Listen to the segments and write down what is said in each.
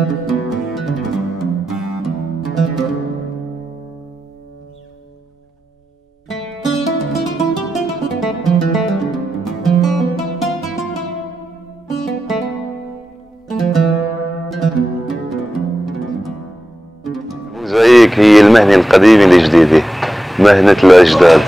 الموزاييك هي المهنة القديمة الجديدة مهنة الأجداد.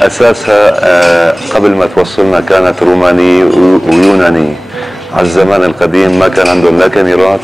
أساسها آه، قبل ما توصلنا كانت رومانية ويونانية. على الزمان القديم ما كان عندهم لا كاميرات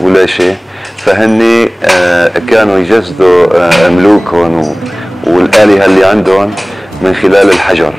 ولا شيء. فهني آه، كانوا يجسدوا آه، ملوكهم والآلهة اللي عندهم من خلال الحجر.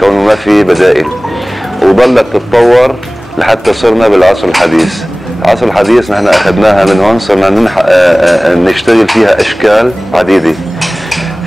كونه ما في بدائل. وظلت تتطور لحتى صرنا بالعصر الحديث. العصر الحديث نحن أخذناها من هون صرنا ننح... نشتغل فيها أشكال عديدة.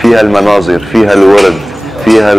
فيها المناظر فيها الورد. فيها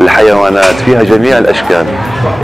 الحيوانات فيها جميع الأشكال.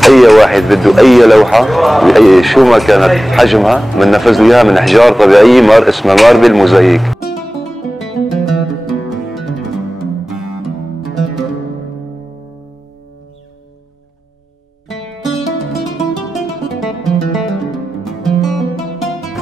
أي واحد بده أي لوحة باي شو ما كانت حجمها بننفذ له اياها من إحجار طبيعيه مار اسمها ماربل موزاييك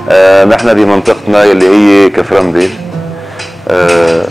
آه نحن بمنطقتنا اللي هي كفرندل آه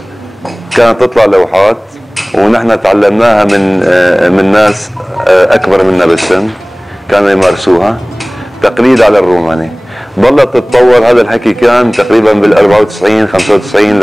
كانت تطلع لوحات. ونحن تعلمناها من آه من ناس آه أكبر منا بالسن كانوا يمارسوها تقليد على الروماني. ظلت تتطور هذا الحكي كان تقريبا بال 94 95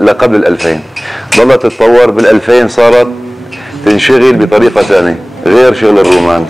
لقبل ال 2000 ظلت تتطور بال 2000 صارت تنشغل بطريقة ثانية غير شغل الرومان.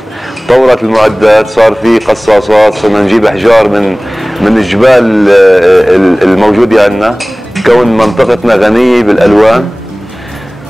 طورت المعدات صار في قصاصات صرنا نجيب أحجار من من الجبال آه، الموجودة عندنا. كون منطقتنا غنية بالألوان.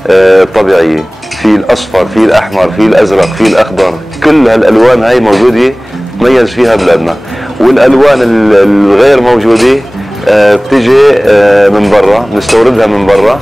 آه، في الأصفر في الأحمر في الأزرق في الأخضر. كل هالألوان هاي موجودة تميز فيها بلادنا. والألوان الغير موجودة آه، بتجي من برا بنستوردها من برا.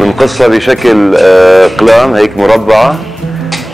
بنقصها بشكل اقلام هيك مربعة.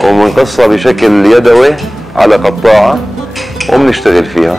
وبنقصها بشكل يدوي على قطاعة. وبنشتغل فيها.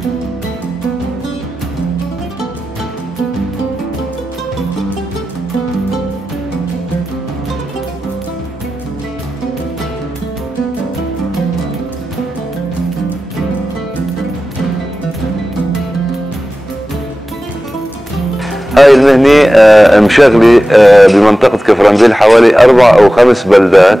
هاي المهنة آه، مشغلة آه، بمنطقة كفرنزيل حوالي أربع أو خمس بلدات.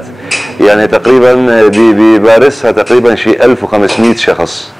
يعني تقريبا بيمارسها تقريبا شيء 1500 شخص.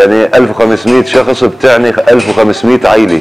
يعني 1500 شخص بتعني 1500 عائلة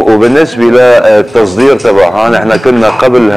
وبالنسبة للتصدير تبعها نحن كنا قبل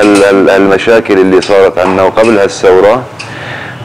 هالمشاكل اللي صارت عندنا وقبل هالثورة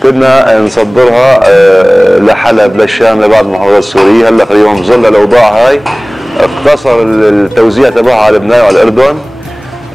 كنا نصدرها آه، لحلب للشام لبعض المحافظات السورية. هلأ اليوم بظل الأوضاع هاي. اقتصر التوزيع تبعها على لبنان وعلى الاردن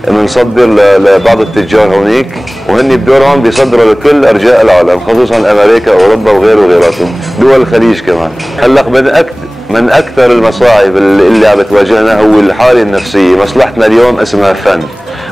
بنصدر لبعض التجار هونيك وهن بدورهم بيصدروا لكل أرجاء العالم خصوصا أمريكا أوروبا وغيره وغيراتهم دول الخليج كمان. هلأ من أكثر من أكثر المصاعب اللي عم بتواجهنا هو الحالة النفسية مصلحتنا اليوم اسمها فن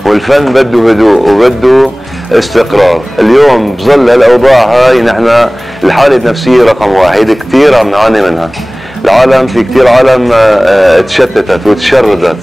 والفن بده هدوء وبده استقرار. اليوم بظل هالأوضاع هاي نحن الحالة النفسية رقم واحد كثير عم نعاني منها. العالم في كثير عالم آه، آه، تشتتت وتشردت.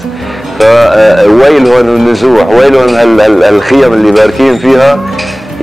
فويلهم النزوح ويلهم الخيم اللي باركين فيها.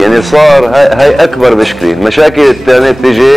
يعني صار هاي, أكبر مشكلة، المشاكل الثانية بتجي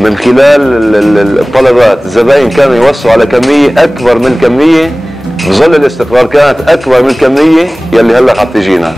من خلال الطلبات، الزباين كانوا يوصوا على كمية أكبر من كميه بظل الاستقرار كانت أكبر من الكمية يلي هلأ حتجينا